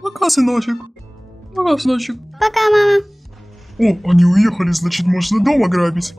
Пока, сыночек. Пока, сыночек. Пока, мама. О, они уехали, значит, можно дома грабить.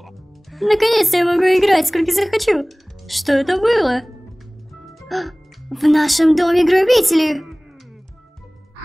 Наконец-то я могу играть, сколько захочу. Что это было? В нашем доме грабители.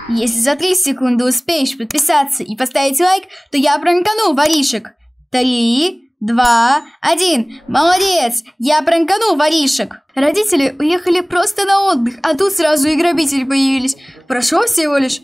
Если за 3 секунды успеешь подписаться и поставить лайк, то я пранкану воришек. Три, два, один. Молодец! Я пранкану воришек. Родители уехали просто на отдых, а тут сразу и грабители появились. Прошло всего лишь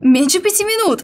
меньше пяти минут.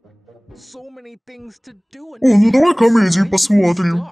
О, ну давай комедию посмотрим.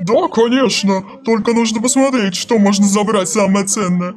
Да, конечно. Только нужно посмотреть, что можно забрать самое ценное.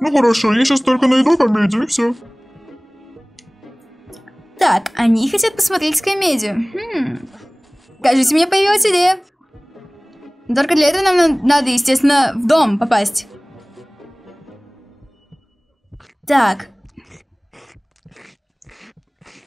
Ну хорошо, я сейчас только найду комедию и все. Так, они хотят посмотреть комедию. Хм. Кажется, у меня появилась идея. Только для этого нам на- надо, естественно, в дом попасть. Так.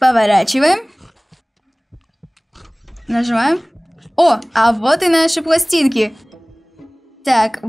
Поворачиваем. Нажимаем. О, а вот и наши пластинки. Так,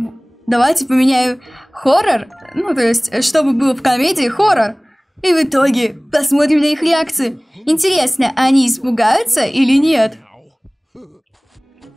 давайте поменяю хоррор. Ну, то есть, чтобы было в комедии хоррор. И в итоге посмотрим на их реакцию. Интересно, они испугаются или нет?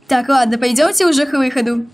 Так, ладно, пойдемте уже к выходу.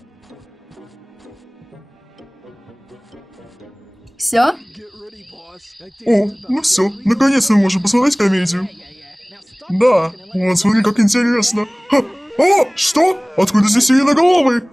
Все? О, ну все, наконец мы можем посмотреть комедию. Да, вот смотри, как интересно. Ха, а, что? Откуда здесь сиреноголовый?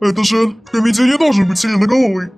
Это же в комедии не должен быть сиреноголовый.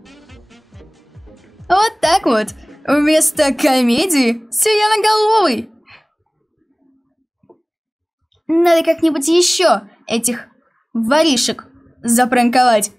Вот так вот. Вместо комедии сиреноголовый. Надо как-нибудь еще этих воришек запранковать.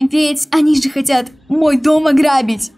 Ведь они же хотят мой дом ограбить.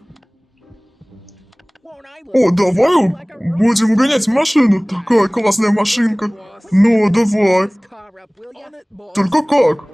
О, давай будем угонять машину. Такая классная машинка. Ну, давай. Только как?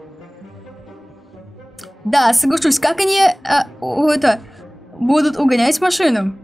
Да, соглашусь, как они а, это будут угонять машину?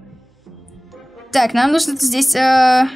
Так, нам нужно здесь а,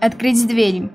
открыть двери.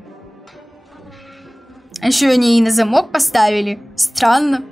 Еще они и на замок поставили. Странно.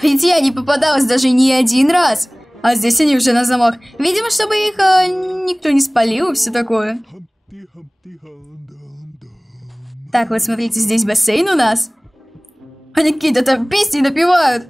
Ведь я не попадалась даже ни один раз. А здесь они уже на замок. Видимо, чтобы их а, никто не спалил все такое. Так, вот смотрите, здесь бассейн у нас. Они какие-то там песни напевают.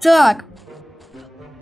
Так.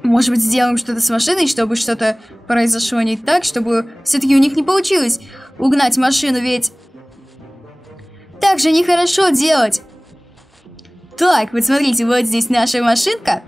Может быть, сделаем что-то с машиной, чтобы что-то произошло не так, чтобы все-таки у них не получилось угнать машину, ведь... Так же нехорошо делать. Так, вот смотрите, вот здесь наша машинка.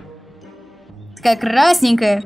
Такая красненькая.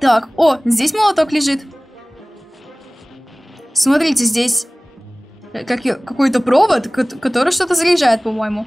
Так, о, здесь молоток лежит. Смотрите, здесь э, как какой-то провод, кот- который что-то заряжает, по-моему.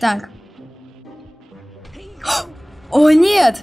Так. О, нет!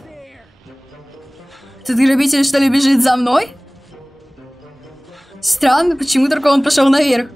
Этот грабитель, что ли, бежит за мной? Странно, почему только он пошел наверх.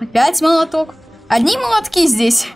Опять молоток. Одни молотки здесь.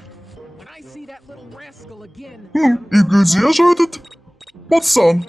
Хм, и где же этот пацан?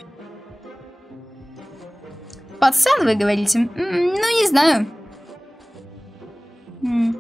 Пацан, вы говорите? М, Ну, не знаю. М,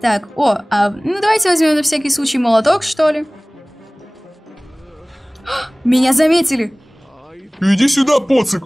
Так, о, а, ну давайте возьмем на всякий случай молоток, что ли. Меня заметили. Иди сюда, поцик.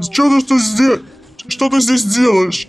Что ты что здесь? Что ты здесь делаешь?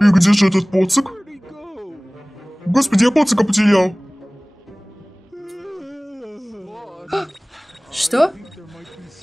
И где же этот поцик? Господи, я поцика потерял. Что?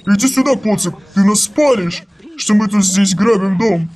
Иди сюда, поцик. Ты нас спалишь, что мы тут здесь грабим дом.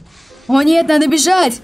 О нет, надо бежать.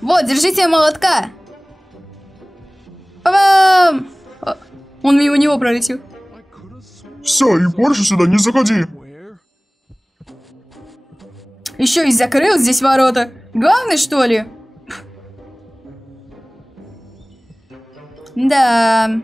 Вот, держите молотка. О, Он мимо него пролетел. Все, и больше сюда не заходи. Еще и закрыл здесь ворота. Главный, что ли? Да.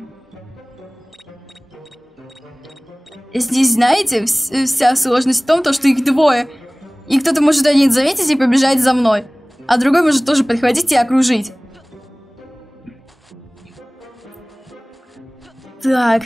Здесь, знаете, вс- вся сложность в том, то, что их двое. И кто-то может один заметить и побежать за мной. А другой может тоже подхватить и окружить. Так.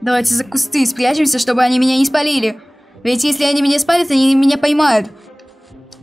Давайте за кусты спрячемся, чтобы они меня не спалили. Ведь если они меня спалят, они меня поймают.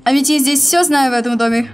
А ведь я здесь все знаю в этом доме.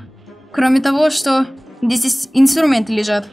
Кроме того, что здесь инструменты лежат.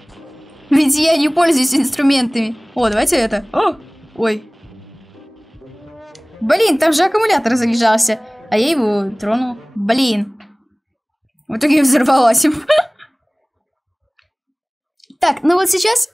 Ведь я не пользуюсь инструментами. О, давайте это. О, ой. Блин, там же аккумулятор заряжался. А я его тронул. Блин. В итоге взорвалась. Так, ну вот сейчас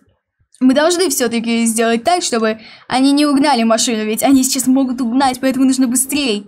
мы должны все-таки сделать так, чтобы они не угнали машину, ведь они сейчас могут угнать, поэтому нужно быстрее.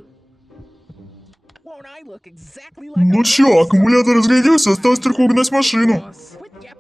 Ну чё, аккумулятор разрядился, осталось только угнать машину.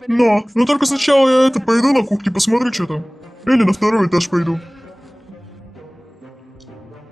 Но, но только сначала я это пойду на кухне, посмотрю, что там. Или на второй этаж пойду.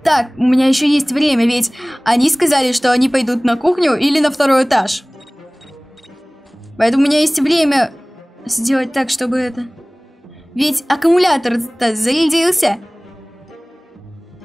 Так, у меня еще есть время, ведь они сказали, что они пойдут на кухню или на второй этаж. Поэтому у меня есть время сделать так, чтобы это... Ведь аккумулятор-то зарядился.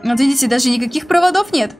Вот видите, даже никаких проводов нет.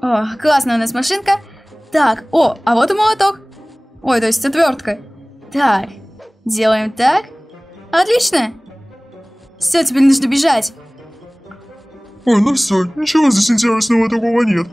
О, классная у нас машинка. Так, о, а вот и молоток. Ой, то есть отвертка. Так, делаем так. Отлично. Все, теперь нужно бежать. Ой, ну все, ничего здесь интересного такого нет.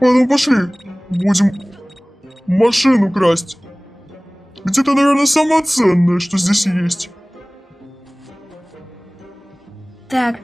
Поэтому пошли, будем машину красть. Ведь это, наверное, самое ценное, что здесь есть. Так,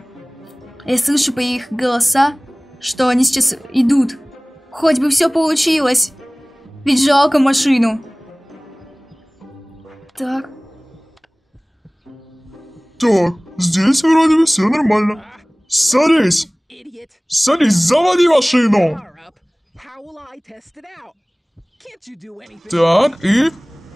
я слышу по их голоса, что они сейчас идут. Хоть бы все получилось. Ведь жалко машину. Так, Так, здесь вроде бы все нормально. Садись! Садись, заводи машину! Так, и...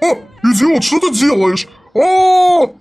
О, идиот, что ты делаешь? О,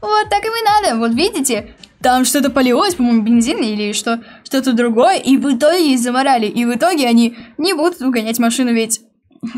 вот так им и надо, вот видите? Там что-то полилось, по-моему, бензин или что, что-то другое, и в итоге их заморали. И в итоге они не будут угонять машину, ведь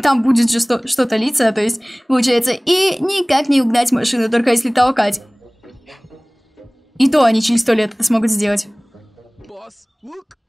там будет же что- что-то литься, то есть, получается, и никак не угнать машину, только если толкать. И то они через сто лет смогут сделать.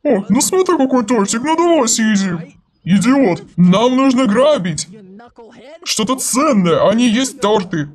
О, ну смотри, какой тортик, ну давай съедим. Идиот, нам нужно грабить. Что-то ценное, а не есть торты.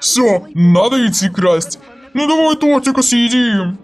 Все, надо идти красть. Ну давай тортика съедим.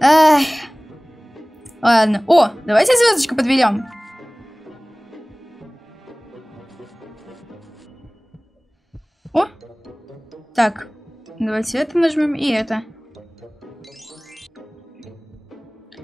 Ай. Ладно. О, давайте звездочку подведем. О. Так. Давайте это нажмем и это.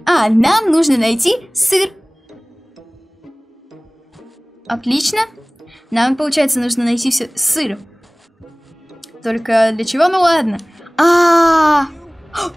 А, нам нужно найти сыр. Отлично. Нам, получается, нужно найти все сыр. Только для чего? Ну ладно. А, -а, -а!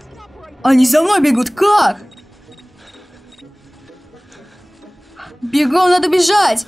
Они за мной бегут. Как? Бегом, надо бежать.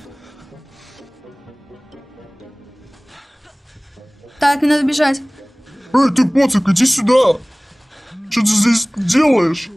Так, надо бежать. Эй, ты, поцик, иди сюда. Что ты здесь делаешь?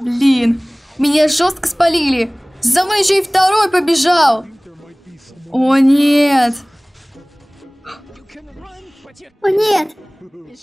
Блин, меня жестко спалили. За мной еще и второй побежал. О, нет. О нет!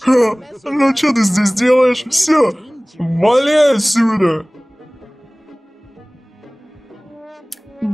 Ха, ну что ты здесь делаешь? Все, вали отсюда.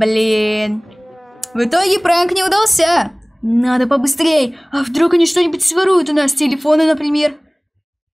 Блин. В итоге пранк не удался. Надо побыстрей. А вдруг они что-нибудь своруют у нас? Телефоны, например.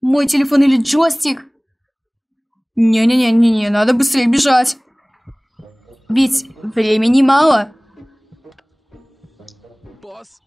Мой телефон или джойстик. Не-не-не-не-не, надо быстрее бежать. Ведь времени мало.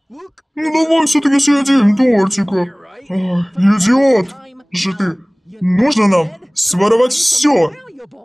Ну давай все-таки съедим тортика. Ой, идиот же ты. Нужно нам своровать все,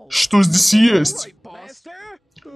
что здесь есть.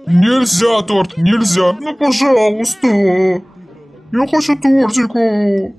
Нельзя, торт, нельзя. Ну, пожалуйста. Я хочу тортика.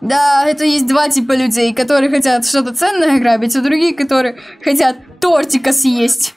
Да, это есть два типа людей, которые хотят что-то ценное грабить, а другие, которые хотят тортика съесть.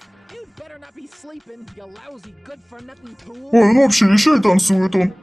Ой, он вообще еще и танцует он.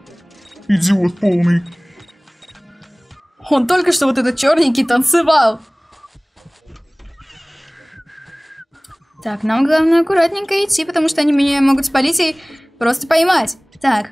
Идиот полный. Он только что вот этот черненький танцевал. Так, нам главное аккуратненько идти, потому что они меня могут спалить и просто поймать. Так.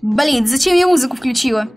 Блин, зачем я музыку включила?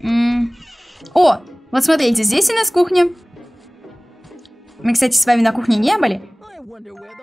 М О, вот смотрите, здесь у нас кухня. Мы, кстати, с вами на кухне не были.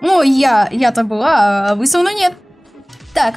Ну, я, я-то была, а вы со мной нет. Так.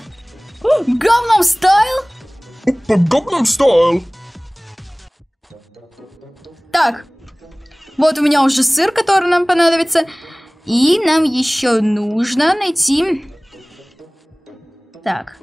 Говном стайл? Gangnam Style. Так, вот у меня уже сыр, который нам понадобится. И нам еще нужно найти... Так.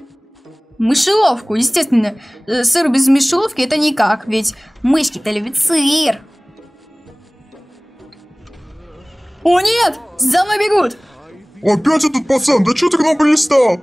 Мышеловку, естественно. э, Сыр без мышеловки это никак, ведь мышки-то любят сыр. О нет! За мной бегут! Опять этот пацан, да чё ты к нам пристал?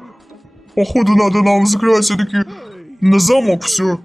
Походу надо нам закрывать все-таки на замок все.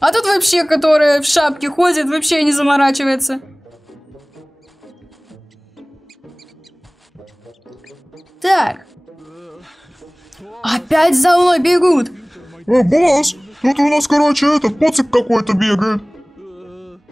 А тут вообще, которая в шапке ходит, вообще не заморачивается. Так. Опять за мной бегут. О, босс, тут у нас, короче, этот поцик какой-то бегает.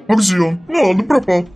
А где он? Ну ладно, пропал.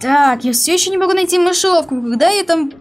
Так, я все еще не могу найти мышеловку. Когда я там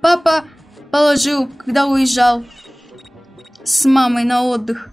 папа положил, когда уезжал с мамой на отдых.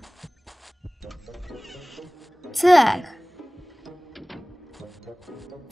Так.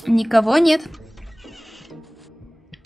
Никого нет.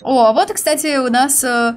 О, вот, кстати, у нас э,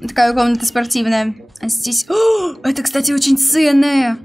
такая комната спортивная. А здесь... О, это, кстати, очень ценное.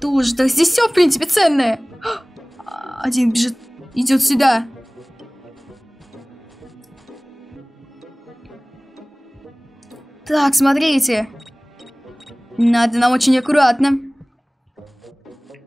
Тоже, да, здесь все, в принципе, ценное. Один бежит, идет сюда. Так, смотрите. Надо нам очень аккуратно.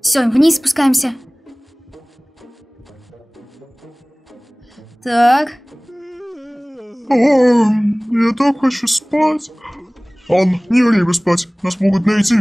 Все, вниз спускаемся. Так. О, я так хочу спать. Ладно, не время спать, нас могут найти.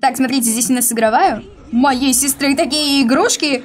Так, смотрите, здесь у нас игровая. Моей сестры такие игрушки.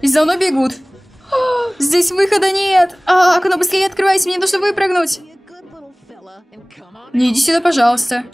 И за мной бегут. О, здесь выхода нет. А, окно быстрее открывайся, мне нужно выпрыгнуть. Не иди сюда, пожалуйста.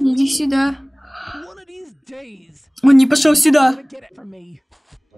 Не иди сюда. Он не пошел сюда.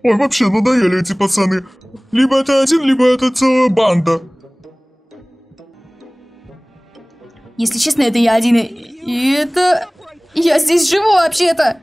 Ой, вообще надоели эти пацаны. Либо это один, либо это целая банда. Если честно, это я один. и- это... Я здесь живу вообще-то.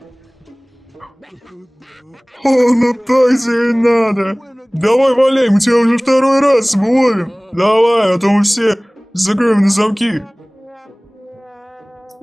О, ну так тебе и надо. Давай валяй, мы тебя уже второй раз ловим. Давай, а то мы все закроем на замки.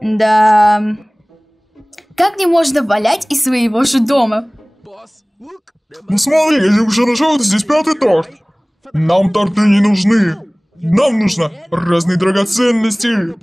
Да... Как не можно валять из своего же дома? Ну смотри, я уже нашел здесь пятый торт. Нам торты не нужны. Нам нужно разные драгоценности.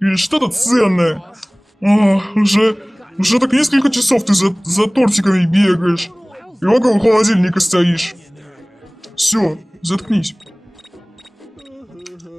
И что-то ценное. О, уже, уже так несколько часов ты за, за тортиками бегаешь. И около холодильника стоишь. Все, заткнись.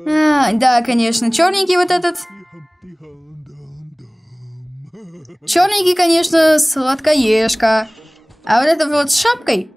А, да, конечно, черненький вот этот. Черненький, конечно, сладкоежка. А вот это вот с шапкой,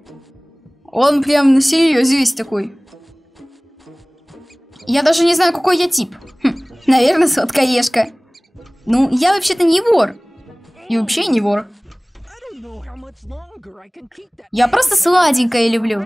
он прям на серьезе весь такой. Я даже не знаю, какой я тип. Хм, наверное, сладкоежка. Ну, я вообще-то не вор. И вообще не вор. Я просто сладенькое люблю.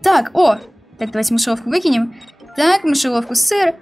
Так, о! Так, давайте мышеловку выкинем. Так, мышеловку сыр.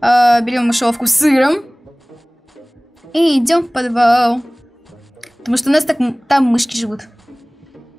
А, берем мышеловку с сыром. И идем в подвал. Потому что у нас так, там мышки живут.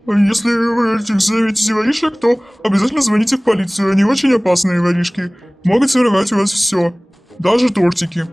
Если вы этих заметите воришек, то обязательно звоните в полицию. Они очень опасные воришки. Могут своровать у вас все. Даже тортики.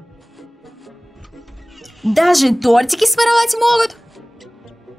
Даже тортики своровать могут?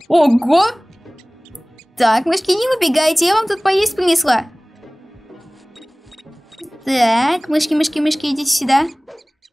Ого! Так, мышки, не убегайте, я вам тут поесть принесла. Так, мышки, мышки, мышки, идите сюда.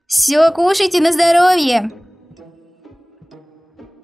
Все, кушайте на здоровье.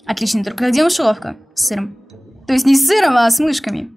Отлично, только где мышеловка? С сыром. То есть не с сыром, а с мышками.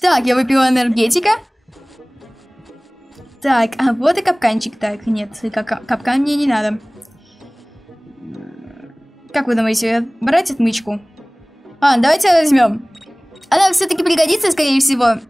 Так, я выпила энергетика. Так, а вот и капканчик. Так, нет, капкан мне не надо. Как вы думаете, брать отмычку? А, давайте возьмем. Она все-таки пригодится, скорее всего.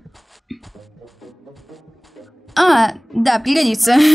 А, да, пригодится.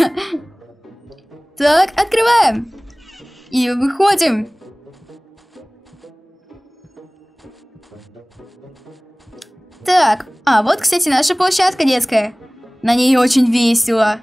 Так, открываем. И выходим. Так, а вот, кстати, наша площадка детская. На ней очень весело.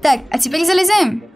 Так, а теперь залезаем.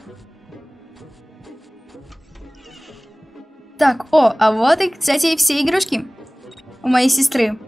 Так, о, а вот и, кстати, все игрушки у моей сестры.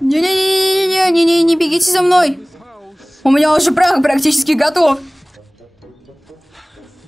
О! Не-не-не-не-не, не-не, не бегите за мной. У меня уже прах практически готов.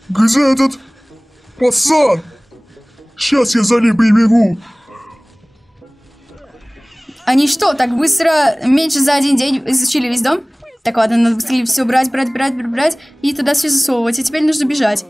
Где этот пацан? Сейчас я за ним прибегу. Они что, так быстро, меньше за один день изучили весь дом? Так, ладно, надо быстрее все брать, брать, брать, брать, брать и туда все засовывать. А теперь нужно бежать.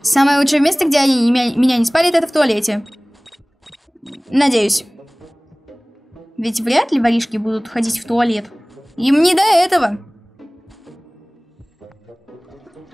Самое лучшее место, где они меня, меня не спалят, это в туалете. Надеюсь. Ведь вряд ли воришки будут ходить в туалет. Им не до этого.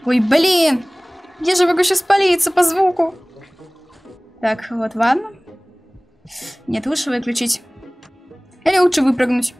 Ой, блин. Я же могу сейчас спалиться по звуку. Так, вот ванна. Нет, лучше выключить. Или лучше выпрыгнуть.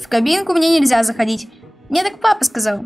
В кабинку мне нельзя заходить. Мне так папа сказал.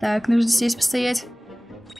Так, нужно здесь постоять.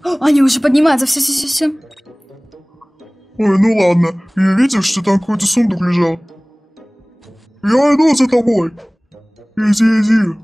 О, они уже поднимаются, все, все, все, все. Ой, ну ладно. Я видел, что там какой-то сундук лежал. Я иду за тобой. Иди, иди.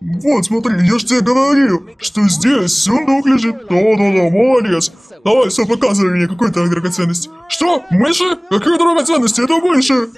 Вот, смотри, я ж тебе говорил, что здесь сундук лежит. Да-да-да, молодец. Давай, все, показывай мне какую-то драгоценность. Что? Мыши? Какие драгоценности? Это мыши.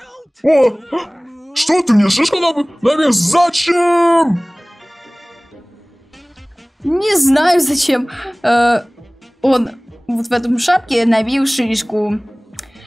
О, что ты мне шишку на... навес? Зачем? Не знаю зачем. Э, он вот в этом шапке набил шишку.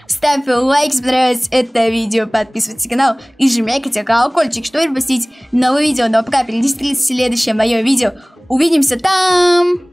Ставь лайк, если понравилось это видео, подписывайтесь на канал и жмякайте колокольчик, чтобы пропустить новые видео. Ну а пока перейдите в следующее мое видео. Увидимся там!